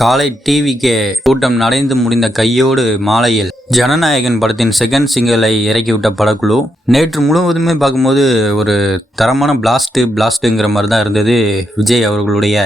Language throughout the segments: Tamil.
காலை டிவிக்கு கூட்டம் நடைந்து முடிந்த கையோடு மாலையில் ஜனநாயகன் படத்தின் செகண்ட் சிங்கிளை இறக்கிவிட்ட படக்குழு. நேற்று முழுவதுமே பார்க்கும்போது ஒரு தரமான பிளாஸ்ட்டு பிளாஸ்ட்டுங்கிற மாதிரி தான் இருந்தது விஜய் அவர்களுடைய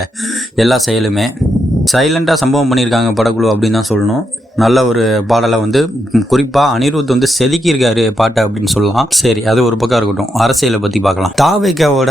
எல்லா செயலுமே. சைலண்டாக சம்பவம் பண்ணியிருக்காங்க படக்குழு அப்படின்னு தான் சொல்லணும். நல்ல ஒரு பாடலை வந்து குறிப்பாக அனிருத் வந்து செதுக்கியிருக்காரு பாட்டை அப்படின்னு சொல்லலாம். சரி அது ஒரு பக்கம் இருக்கட்டும். அரசியலை பற்றி பார்க்கலாம். தாவைக்காவோட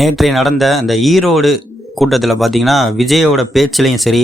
நேற்றை நடந்த அந்த ஈரோடு கூட்டத்தில் பார்த்தீங்கன்னா விஜயோட பேச்சிலையும் சரி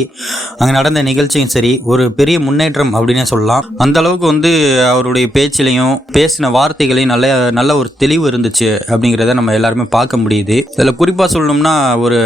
அங்கே நடந்த நிகழ்ச்சியும் சரி ஒரு பெரிய முன்னேற்றம் அப்படின்னே சொல்லலாம். அந்த அளவுக்கு வந்து அவருடைய பேச்சிலையும் பேசின வார்த்தைகளையும் நல்ல நல்ல ஒரு தெளிவு இருந்துச்சு அப்படிங்கிறத நம்ம எல்லாருமே பார்க்க முடியுது. இதில் குறிப்பாக சொல்லணும்னா ஒரு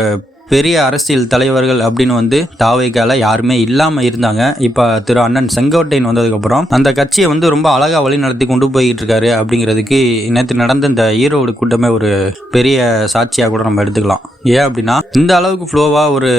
பெரிய அரசியல் தலைவர்கள் அப்படின்னு வந்து தாவைக்கால யாருமே இல்லாமல் இருந்தாங்க. இப்போ திரு அண்ணன் செங்கோட்டையன் வந்ததுக்கப்புறம் அந்த கட்சியை வந்து ரொம்ப அழகாக வழி நடத்தி கொண்டு போய்கிட்டு இருக்காரு அப்படிங்கிறதுக்கு நேற்று நடந்த இந்த ஈரோடு கூட்டமே ஒரு பெரிய சாட்சியாக கூட நம்ம எடுத்துக்கலாம். ஏன் அப்படின்னா இந்த அளவுக்கு ஃப்ளோவாக ஒரு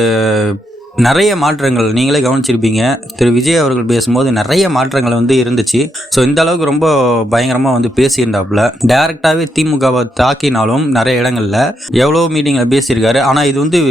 நிறைய மாற்றங்கள் நீங்களே கவனிச்சிருப்பீங்க. திரு. விஜய் அவர்கள் பேசும்போது நிறைய மாற்றங்கள் வந்து இருந்துச்சு. ஸோ இந்த அளவுக்கு ரொம்ப பயங்கரமாக வந்து பேசியிருந்தாப்புல. டைரக்டாகவே திமுகவை தாக்கினாலும் நிறைய இடங்களில் எவ்வளோ மீட்டிங்கில் பேசியிருக்காரு. ஆனால் இது வந்து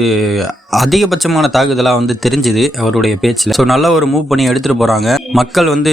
அதிகபட்சமான தாக்குதலாக வந்து தெரிஞ்சுது அவருடைய பேச்சில். ஸோ நல்ல ஒரு மூவ் பண்ணி எடுத்துகிட்டு போகிறாங்க மக்கள் வந்து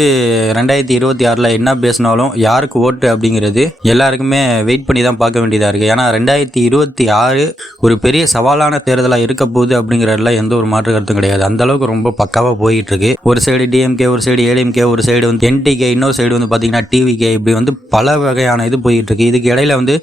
ரெண்டாயிரத்தி இருபத்தி ஆறில் என்ன பேசினாலும் யாருக்கு ஓட்டு அப்படிங்கிறது எல்லாருக்குமே வெயிட் பண்ணி தான் பார்க்க வேண்டியதாக இருக்குது ஏன்னா ரெண்டாயிரத்தி இருபத்தி ஆறு ஒரு பெரிய சவாலான தேர்தலாக இருக்க போகுது அப்படிங்கிறதுல எந்த ஒரு மாற்று கருத்தும் கிடையாது. அந்த அளவுக்கு ரொம்ப பக்காவாக போயிட்டு இருக்கு ஒரு சைடு டிஎம்கே ஒரு சைடு ஏடிஎம்கே ஒரு சைடு வந்து என்டிகே இன்னொரு சைடு வந்து பார்த்தீங்கன்னா டிவிகே இப்படி வந்து பல வகையான இது போயிட்டு இருக்கு இதுக்கு இடையில வந்து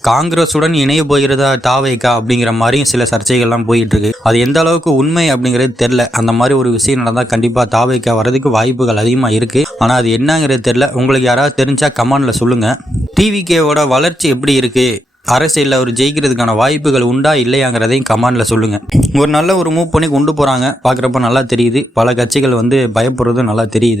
காங்கிரஸுடன் இணைய போகிறதா தாவைக்கா அப்படிங்கிற மாதிரியும் சில சர்ச்சைகள்லாம் போயிட்டு இருக்கு அது எந்த அளவுக்கு உண்மை அப்படிங்கிறது தெரில அந்த மாதிரி ஒரு விஷயம் நடந்தால் கண்டிப்பாக தாவைக்கா வரதுக்கு வாய்ப்புகள் அதிகமாக இருக்குது ஆனால் அது என்னங்கிறது தெரில உங்களுக்கு யாராவது தெரிஞ்சா கமெண்டில் சொல்லுங்கள் டிவிகேவோட வளர்ச்சி எப்படி இருக்குது அரசியலில் அவர் ஜெயிக்கிறதுக்கான வாய்ப்புகள் உண்டா இல்லையாங்கிறதையும் கமாண்டில் சொல்லுங்கள் ஒரு நல்ல ஒரு மூவ் பண்ணி கொண்டு போகிறாங்க பார்க்குறப்ப நல்லா தெரியுது. பல கட்சிகள் வந்து பயப்படுறதும் நல்லா தெரியுது.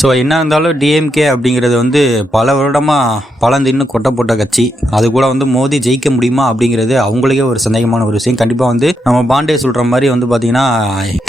ஸோ என்ன இருந்தாலும் டிஎம்கே அப்படிங்கிறது வந்து பல வருடமாக பழந்தின்னு கொட்டை போட்ட கட்சி. அது கூட வந்து மோதி ஜெயிக்க முடியுமா அப்படிங்கிறது அவங்களுக்கே ஒரு சந்தேகமான ஒரு விஷயம். கண்டிப்பாக வந்து நம்ம பாண்டே சொல்கிற மாதிரி வந்து பார்த்திங்கன்னா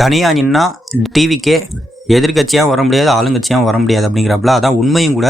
தனியாக நின்னா டிவிக்கே எதிர்கட்சியாக வர முடியாது ஆளுங்கட்சியாகவும் வர முடியாது அப்படிங்கிறப்பல அதான் உண்மையும் கூட.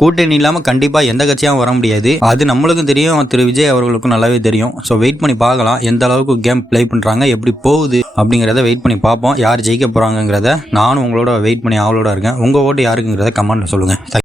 கூட்டணி இல்லாமல் கண்டிப்பாக எந்த கட்சியாகவும் வர முடியாது. அது நம்மளுக்கும் தெரியும் திரு விஜய் அவர்களுக்கும் நல்லாவே தெரியும். ஸோ வெயிட் பண்ணி பார்க்கலாம் எந்த அளவுக்கு கேம் ப்ளே பண்ணுறாங்க எப்படி போகுது அப்படிங்கிறத வெயிட் பண்ணி பார்ப்போம். யார் ஜெயிக்க போகிறாங்கங்கிறத நானும் உங்களோட வெயிட் பண்ணி ஆவலோட இருக்கேன். உங்கள் ஓட்டு யாருக்குங்கிறத கமெண்ட்டில் சொல்லுங்கள்